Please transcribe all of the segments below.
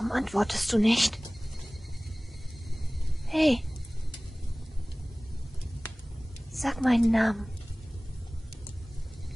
Warum antwortest du nicht? Hey. Sag meinen Namen.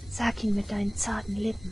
Sag ihn mit deinen zarten Lippen.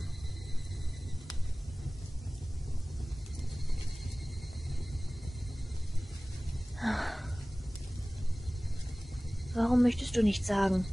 Warum möchtest du nicht sagen?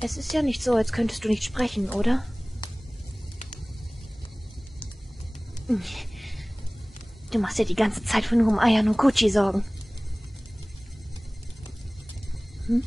Es ist ja nicht so, als könntest du nicht sprechen, oder? Du machst dir die ganze Zeit nur um Ayan und Gucci Sorgen. Hm?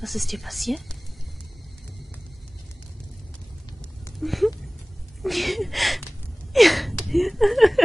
Was ist dir passiert?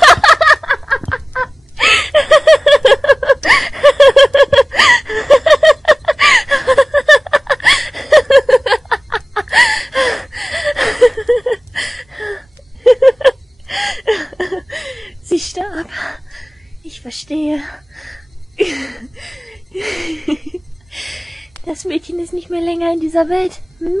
Das Mädchen ist nicht mehr länger in dieser Welt. Hm?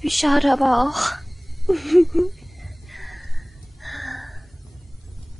Wie schade aber auch.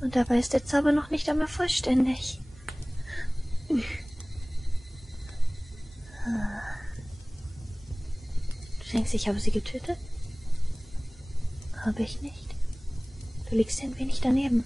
Und dabei ist der Zauber noch nicht einmal vollständig. Du denkst, ich habe sie getötet? Habe ich nicht. Du liegst ein wenig daneben.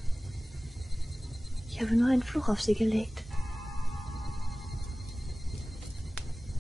Ich habe nur einen Fluch auf sie gelegt.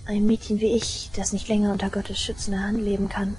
Ein Mädchen wie ich, das nicht länger unter Gottes schützender Hand leben kann,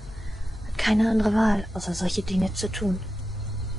hat keine andere Wahl, außer solche Dinge zu tun.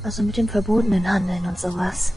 Also mit dem verbotenen Handeln und sowas.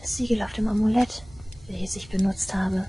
Das Siegel auf dem Amulett, welches ich benutzt habe,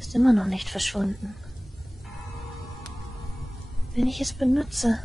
ist immer noch nicht verschwunden. Wenn ich es benutze,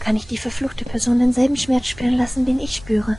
kann ich die verfluchte Person denselben Schmerz spüren lassen, den ich spüre.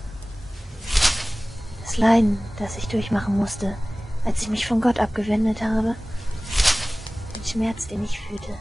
Das Leiden, das ich durchmachen musste, als ich mich von Gott abgewendet habe. Den Schmerz, den ich fühlte,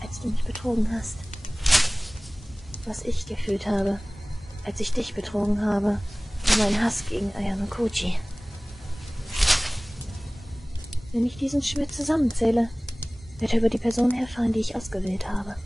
als du mich betrogen hast. Was ich gefühlt habe, als ich dich betrogen habe. Und mein Hass gegen Ayano Koji. Wenn ich diesen Schmerz zusammenzähle, wird er über die Person herfahren, die ich ausgewählt habe.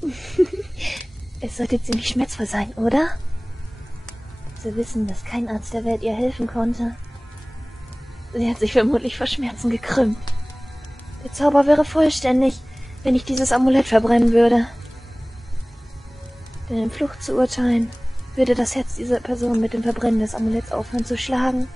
es sollte ziemlich schmerzvoll sein, oder? Zu wissen, dass kein Arzt der Welt ihr helfen konnte. Sie hat sich vermutlich vor Schmerzen gekrümmt. Der Zauber wäre vollständig, wenn ich dieses Amulett verbrennen würde. Denn im Flucht zu urteilen, würde das Herz dieser Person mit dem Verbrennen des Amuletts aufhören zu schlagen.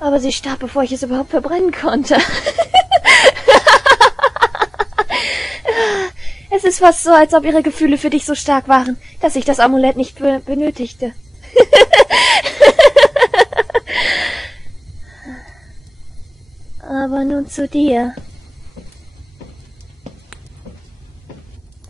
Aber sie starb, bevor ich es überhaupt verbrennen konnte. es ist fast so, als ob ihre Gefühle für dich so stark waren, dass ich das Amulett nicht be benötigte. Aber nun zu dir.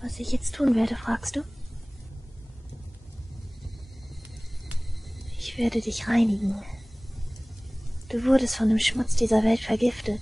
Was ich jetzt tun werde, fragst du? Ich werde dich reinigen. Du wurdest von dem Schmutz dieser Welt vergiftet.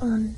Und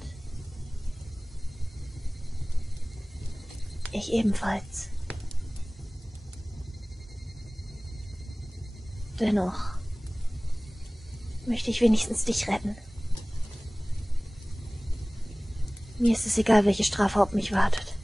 ich ebenfalls. Dennoch möchte ich wenigstens dich retten. Mir ist es egal, welche Strafe auf mich wartet.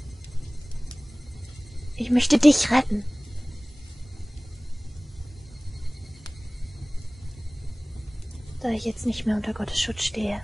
Ich möchte dich retten. Da ich jetzt nicht mehr unter Gottes Schutz stehe,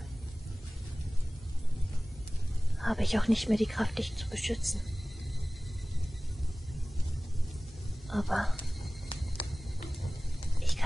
habe ich auch nicht mehr die Kraft, dich zu beschützen. Aber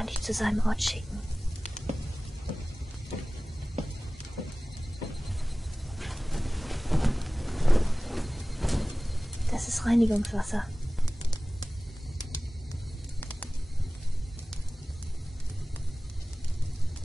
kann dich zu seinem Ort schicken. Das ist Reinigungswasser.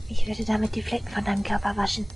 Ich werde damit die Flecken von deinem Körper waschen.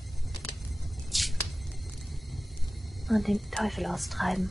Und den Teufel austreiben.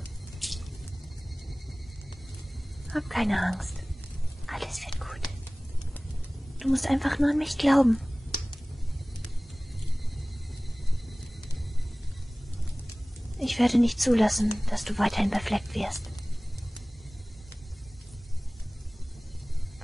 Hab keine Angst. Du musst einfach nur an mich glauben. Ich werde nicht zulassen, dass du weiterhin befleckt wirst.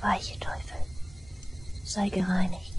Weiche Teufel, sei gereinigt.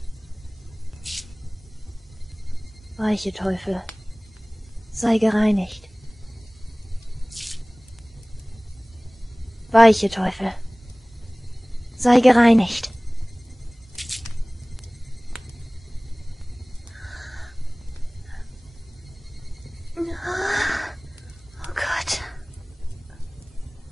Weiche Teufel, sei gereinigt. Weiche Teufel, sei gereinigt.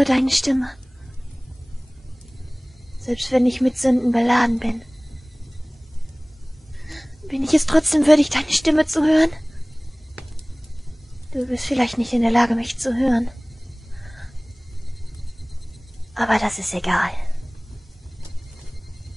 Höre deine Stimme. Selbst wenn ich mit Sünden beladen bin. Bin ich es trotzdem würdig, deine Stimme zu hören? Du bist vielleicht nicht in der Lage, mich zu hören. Aber das ist egal.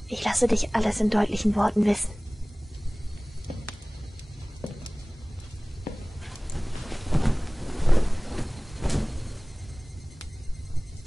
Ich lasse dich alles in deutlichen Worten wissen.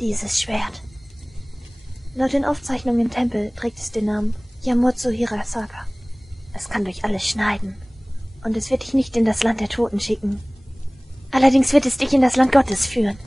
Dieses Schwert. Laut den Aufzeichnungen im Tempel trägt es den Namen Yamotsu Hirasaka. Es kann durch alles schneiden. Und es wird dich nicht in das Land der Toten schicken. Allerdings wird es dich in das Land Gottes führen.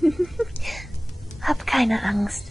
Hab keine Angst.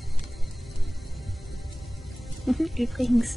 Übrigens,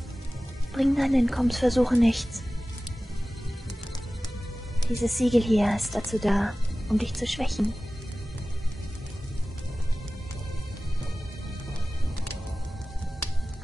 bringen deine Entkommensversuche nichts. Dieses Siegel hier ist dazu da, um dich zu schwächen.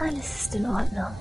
Alles ist in Ordnung.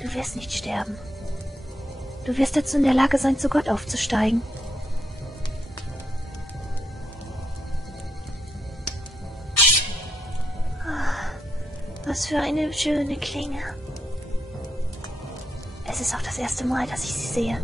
Du wirst nicht sterben. Du wirst dazu in der Lage sein, zu Gott aufzusteigen. Ah, was für eine schöne Klinge. Es ist auch das erste Mal, dass ich sie sehe.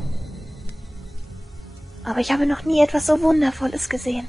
Aber ich habe noch nie etwas so Wundervolles gesehen.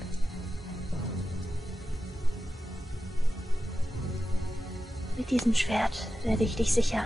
Mit diesem Schwert werde ich dich sicher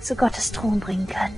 zu Gottes Thron bringen können.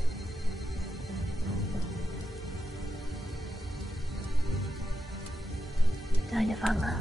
Deine Wange.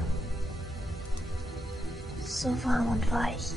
So warm und weich.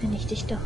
Wenn ich dich doch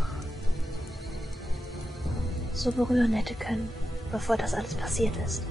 so berühren hätte können, bevor das alles passiert ist.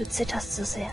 Du zitterst so sehr.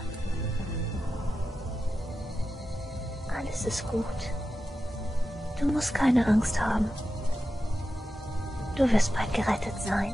Alles ist gut. Du musst keine Angst haben. Du wirst bald gerettet sein.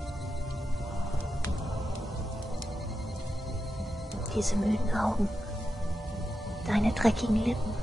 Diese müden Augen. Deine dreckigen Lippen.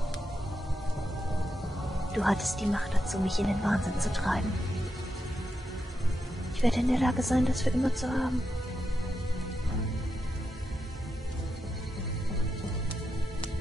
Du hattest die Macht dazu, mich in den Wahnsinn zu treiben. Ich werde in der Lage sein, das für immer zu haben.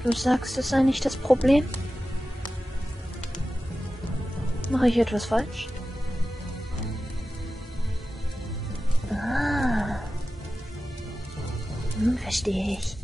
Du sagst, es sei nicht das Problem? Mache ich etwas falsch? Ah. Nun verstehe ich.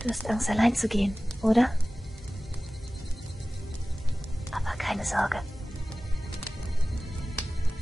Du hast Angst, allein zu gehen, oder? Aber keine Sorge.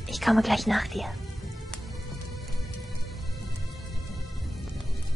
Ich komme gleich nach dir.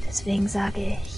Deswegen sage ich,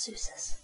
Süßes.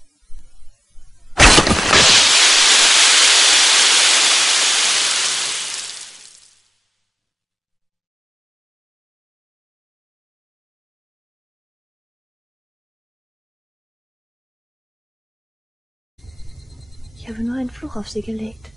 Ich habe nur einen Fluch auf sie gelegt.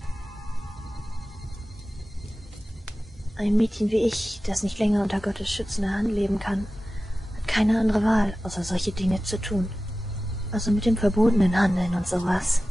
Ein Mädchen wie ich, das nicht länger unter Gottes schützender Hand leben kann, hat keine andere Wahl, außer solche Dinge zu tun. Also mit dem verbotenen Handeln und sowas.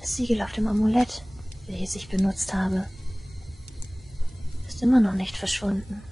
Das Siegel auf dem Amulett, welches ich benutzt habe, ist immer noch nicht verschwunden.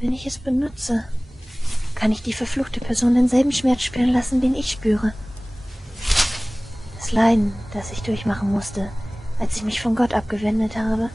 Wenn ich es benutze, kann ich die verfluchte Person denselben Schmerz spüren lassen, den ich spüre. Das Leiden, das ich durchmachen musste, als ich mich von Gott abgewendet habe.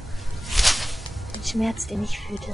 Den Schmerz, den ich fühlte,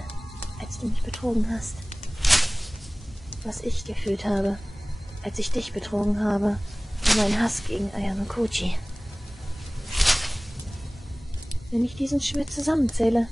als du mich betrogen hast. Was ich gefühlt habe, als ich dich betrogen habe. Und mein Hass gegen Ayano Wenn ich diesen Schmerz zusammenzähle,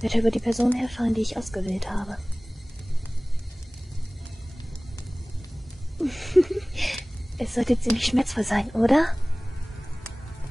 wird er über die Person herfallen, die ich ausgewählt habe. es sollte ziemlich schmerzvoll sein, oder?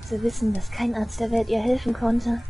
Zu wissen, dass kein Arzt der Welt ihr helfen konnte.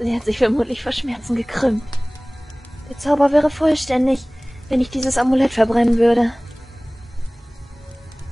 Sie hat sich vermutlich vor Schmerzen gekrümmt. Der Zauber wäre vollständig, wenn ich dieses Amulett verbrennen würde.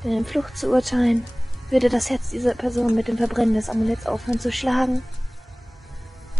Denn in Flucht zu urteilen, würde das Herz dieser Person mit dem Verbrennen des Amuletts aufhören zu schlagen.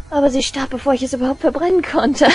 Aber sie starb, bevor ich es überhaupt verbrennen konnte.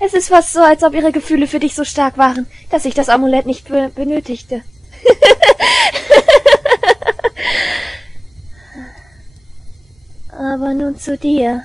es ist fast so, als ob ihre Gefühle für dich so stark waren, dass ich das Amulett nicht be benötigte. Aber nun zu dir.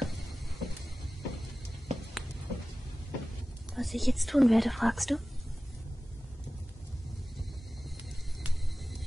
Was ich jetzt tun werde, fragst du?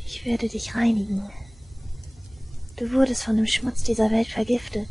Ich werde dich reinigen. Du wurdest von dem Schmutz dieser Welt vergiftet.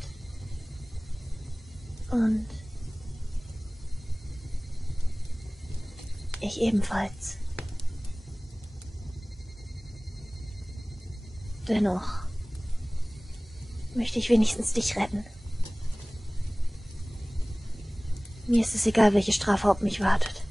Und ich ebenfalls. Dennoch möchte ich wenigstens dich retten. Mir ist es egal, welche Strafe auf mich wartet.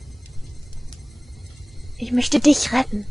Ich möchte dich retten.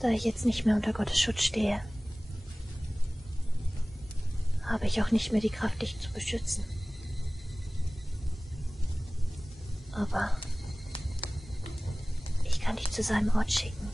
Da ich jetzt nicht mehr unter Gottes Schutz stehe, habe ich auch nicht mehr die Kraft, dich zu beschützen. Aber ich kann dich zu seinem Ort schicken.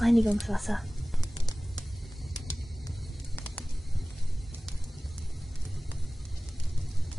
Reinigungswasser.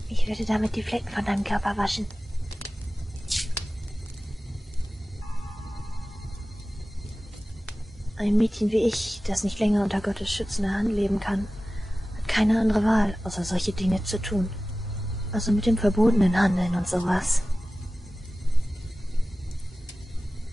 Ich werde damit die Flecken von deinem Körper waschen. Ein Mädchen wie ich, das nicht länger unter Gottes schützender Hand leben kann, hat keine andere Wahl, außer solche Dinge zu tun. Also mit dem verbotenen Handeln und sowas.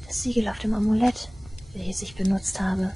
Das Siegel auf dem Amulett, welches ich benutzt habe,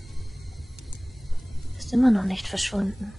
ist immer noch nicht verschwunden.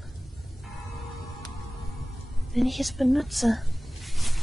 Wenn ich es benutze,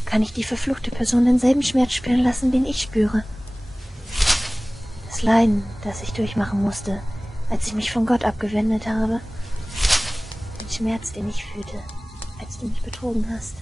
kann ich die verfluchte Person denselben Schmerz spüren lassen, den ich spüre. Das Leiden, das ich durchmachen musste, als ich mich von Gott abgewendet habe. Den Schmerz, den ich fühlte, als du mich betrogen hast.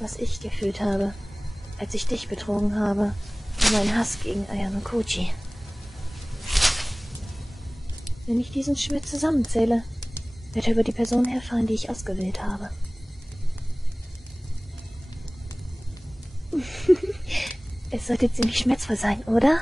Was ich gefühlt habe, als ich dich betrogen habe. Und mein Hass gegen Ayano Kochi. Wenn ich diesen Schmerz zusammenzähle, wird er über die Person herfallen, die ich ausgewählt habe. es sollte ziemlich schmerzvoll sein, oder?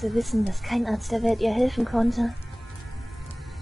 Zu wissen, dass kein Arzt der Welt ihr helfen konnte.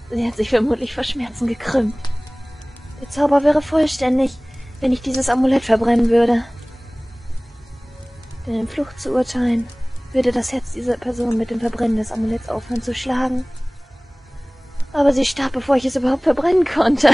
Sie hat sich vermutlich vor Schmerzen gekrümmt. Der Zauber wäre vollständig, wenn ich dieses Amulett verbrennen würde. Denn in Flucht zu urteilen, würde das Herz dieser Person mit dem Verbrennen des Amuletts aufhören zu schlagen. Aber sie starb, bevor ich es überhaupt verbrennen konnte.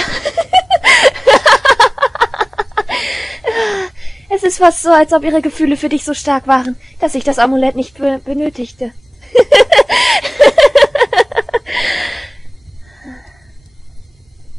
es ist fast so, als ob ihre Gefühle für dich so stark waren, dass ich das Amulett nicht be benötigte.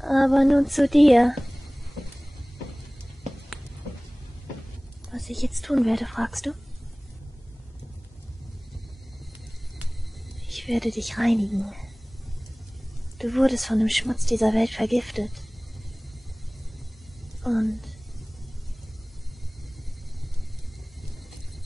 Aber nun zu dir. Was ich jetzt tun werde, fragst du? Ich werde dich reinigen. Du wurdest von dem Schmutz dieser Welt vergiftet. Und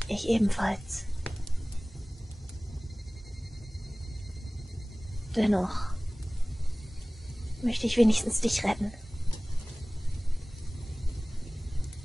ich ebenfalls. Dennoch möchte ich wenigstens dich retten.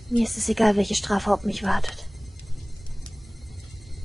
Mir ist es egal, welche Strafe auf mich wartet.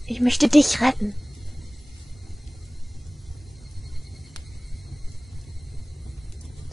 Ich möchte dich retten.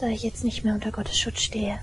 Da ich jetzt nicht mehr unter Gottes Schutz stehe,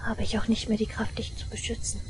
habe ich auch nicht mehr die Kraft, dich zu beschützen.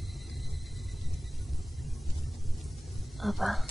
Aber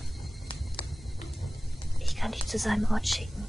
ich kann dich zu seinem Ort schicken.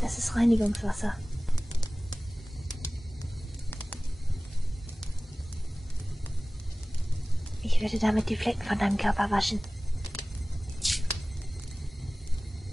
Das ist Reinigungswasser. werde damit die Flecken von deinem Körper waschen.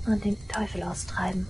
Und den Teufel austreiben.